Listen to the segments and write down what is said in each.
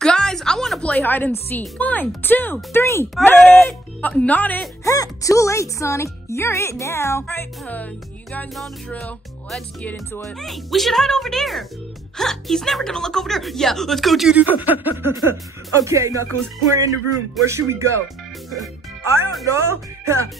Guys, I want to play hide and seek. One, two, three. It! Uh, not it. Huh, too late, Sonic. You're it now. Alright, uh, you guys know the drill. Let's get into it. Hey, we should hide over there. Huh, he's never gonna look over there. Yeah, let's go, dude. okay, Knuckles, we're in the room. Where should we go? I don't know.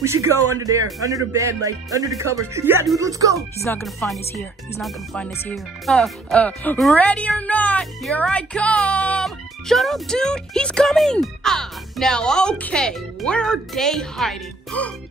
we should go under there, under the bed, like under the covers. Yeah, dude, let's go. He's not gonna find us here. He's not gonna find us here. Uh, uh, ready or not, here I come. Shut up, dude. He's coming. Ah, now, okay, where are they hiding? the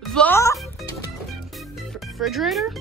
refrigerator?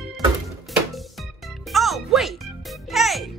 Oh, wait. Hey,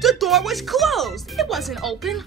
the door was closed. It wasn't open.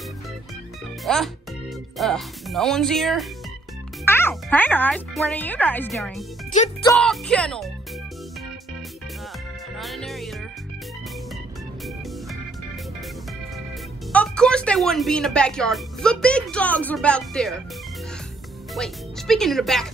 Uh, uh, no one's here. Ow! hey guys, what are you guys doing? The dog kennel! They wouldn't be in the backyard. The big dogs are back there. Wait, speaking in the back.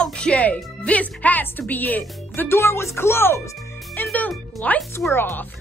Okay, this has to be it. The door was closed and the lights were off.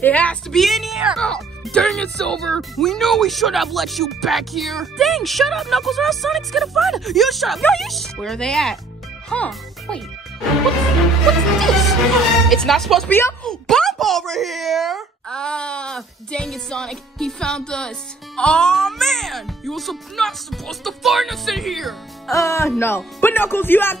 It has to be in here. Oh, dang it, Silver. We knew we should have let you back here. Dang, shut up, Knuckles, or else Sonic's gonna find us. You shut up. No, you sh Where are they at? Huh, wait. What's, what's this? It's not supposed to be a bump over here. Ah, uh, dang it, Sonic. He found us. Oh man, you were so not supposed to find us in here. Uh, no. But Knuckles, you have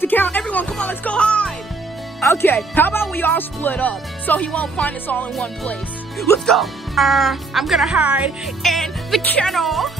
to count. Everyone, come on, let's go hide. Okay, how about we all split up so he won't find us all in one place? Let's go. Uh, I'm gonna hide in the kennel.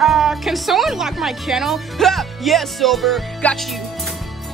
Uh, can someone lock my kennel? Ha! Yes, Silver. Got you.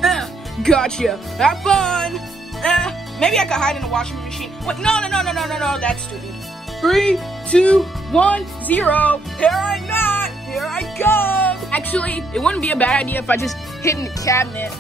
Uh, gotcha. Have fun. Uh, maybe I could hide in the washing machine. Wait, no, no, no, no, no, no, no. That's stupid. Three, two, one, zero. Here I not. Here I come. Actually, it wouldn't be a bad idea if I just hid in the cabinet.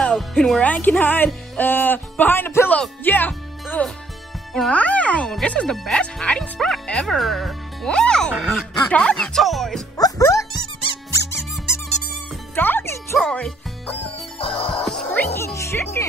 Oh, and where I can hide, uh, behind a pillow. Yeah. Ugh. Wow, this is the best hiding spot ever. Wow, doggy toys. doggy toys. Squeaky chicken.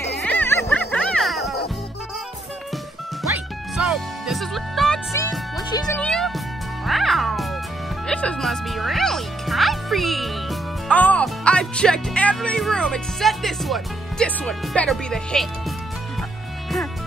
This must be really comfy. Oh, I've checked every room except this one. This one better be the hit.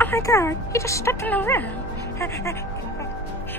Oh my god, he just stuck in the room.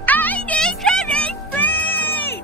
I need something free!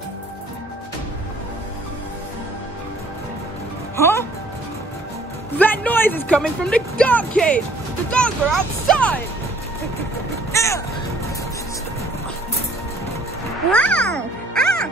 Huh? That noise is coming from the dog cage. The dogs are outside. wow! Ah!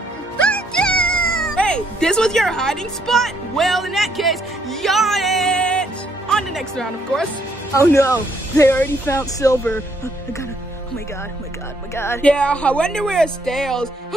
Hey, this was your hiding spot? Well, in that case, yawn it! On the next round, of course. Oh no, they already found Silver. I gotta, oh my god, oh my god, oh my god. Yeah, I wonder where it's Tails.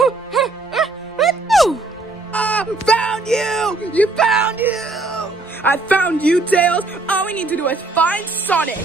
I found you! You found you! I found you, Tails. All we need to do is find Sonic.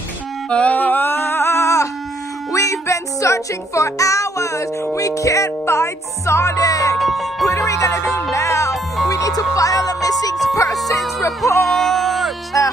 Uh, we've been searching for hours. We can't find Sonic. What are we gonna do now? We need to file a missing persons report. Uh,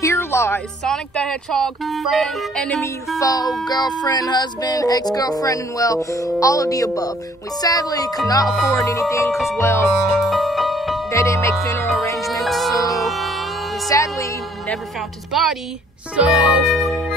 here lies Sonic the Hedgehog, friend, enemy, foe, girlfriend, husband, ex-girlfriend, and well, all of the above. We sadly could not afford anything because, well, they didn't make funeral arrangements, so we sadly never found his body. So,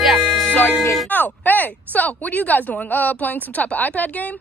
yeah, this is. Oh, hey, so what are you guys doing? Uh, playing some type of iPad game?